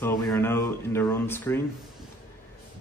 So we are now in the run screen.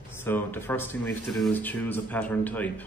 So the first thing we have to do is choose a pattern type.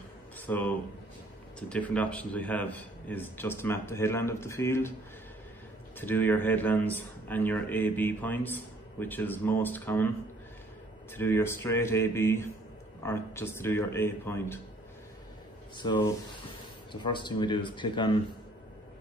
So the different options we have is just to map the headland of the field, to do your headlands and your AB points, which is most common, to do your straight AB or just to do your A point. So the first thing we do is click on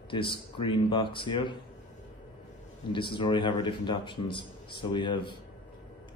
this green box here and this is where we have our different options. So we have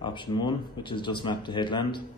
option one, which is just map the headland.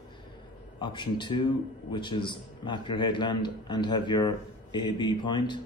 Option two, which is map your headland and have your AB point.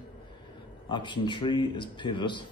Option three is pivot.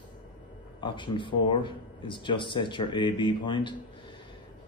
Option four is just set your AB point.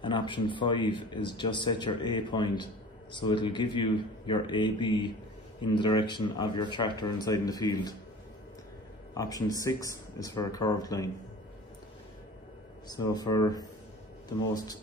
And option five is just set your A point. So it'll give you your AB in the direction of your tractor inside in the field. Option six is for a curved line. So for the most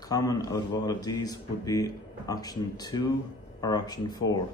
common out of all of these would be option 2 or option 4.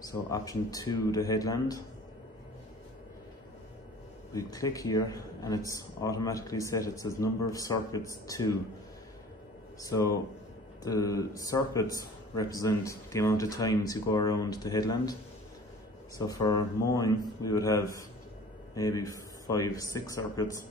So option 2, the headland. We click here and it's automatically set, it says number of circuits 2. So the circuits represent the amount of times you go around the headland. So for mowing we would have maybe 5, 6 circuits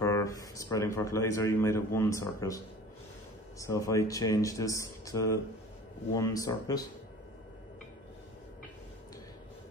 for spreading fertilizer you might have one circuit. So if I change this to one circuit,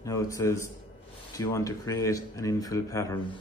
now it says, do you want to create an infill pattern?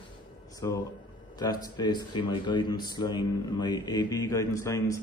So that's basically my guidance line, my AB guidance lines.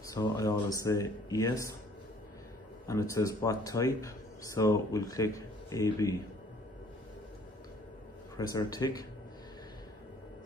So I always say yes. And it says what type. So we'll click AB. Press our tick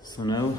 so now,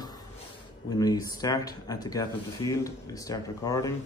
when we start at the gap of the field, we start recording,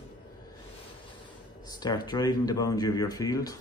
start driving the boundary of your field,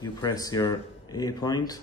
you press your A point,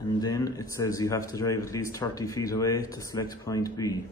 and then it says you have to drive at least 30 feet away to select point B.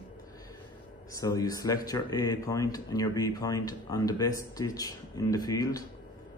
So you select your A point and your B point on the best ditch in the field.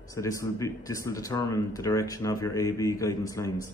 So this will be this will determine the direction of your AB guidance lines.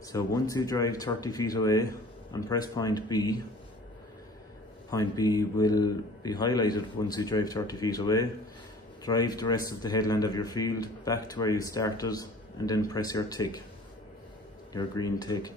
So once you drive 30 feet away, and press point B. Point B will be highlighted once you drive 30 feet away. Drive the rest of the headland of your field back to where you started and then press your tick, your green tick.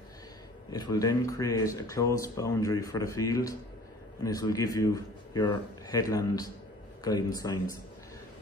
It will then create a closed boundary for the field and it will give you your headland guidance lines.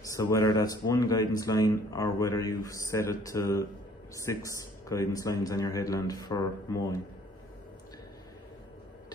So whether that's one guidance line or whether you've set it to six guidance lines on your headland for mowing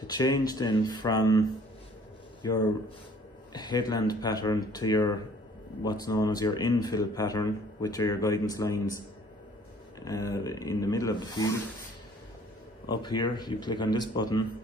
to change then from your headland pattern to your what's known as your infill pattern which are your guidance lines uh, in the middle of the field up here you click on this button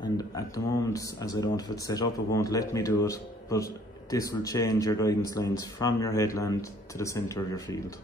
and at the moment as I don't have it set up it won't let me do it but this will change your guidance lines from your headland to the centre of your field.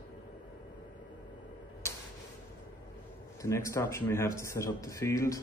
The next option we have to set up the field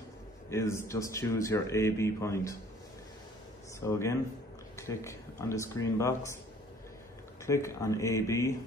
is just choose your AB point. So again, click on this green box, click on AB,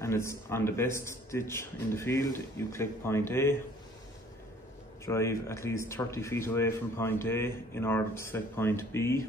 and it's on the best ditch in the field, you click point A, drive at least 30 feet away from point A in order to set point B.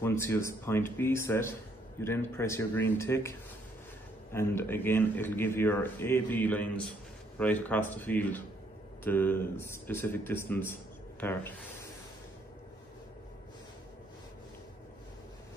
Once you have point B set, you then press your green tick and again it'll give your AB lines right across the field, the specific distance apart.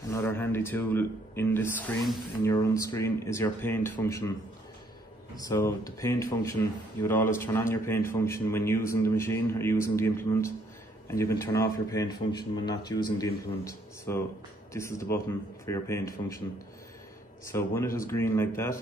Another handy tool in this screen, in your run screen, is your paint function. So the paint function, you would always turn on your paint function when using the machine or using the implement, and you can turn off your paint function when not using the implement. So this is the button for your paint function. So when it is green like that,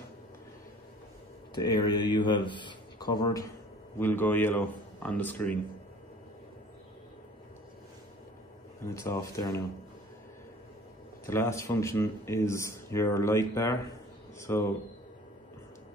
the area you have covered will go yellow on the screen. And it's off there now. The last function is your light bar. So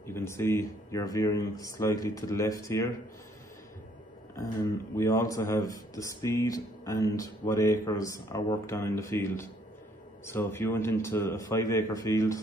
you can see you're veering slightly to the left here. And we also have the speed and what acres are worked on in the field. So if you went into a five acre field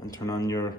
and turn on your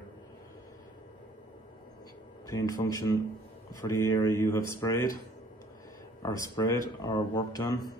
paint function for the area you have sprayed are sprayed or worked on,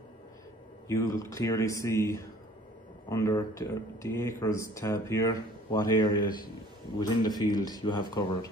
you'll clearly see under the, the acres tab here what area within the field you have covered.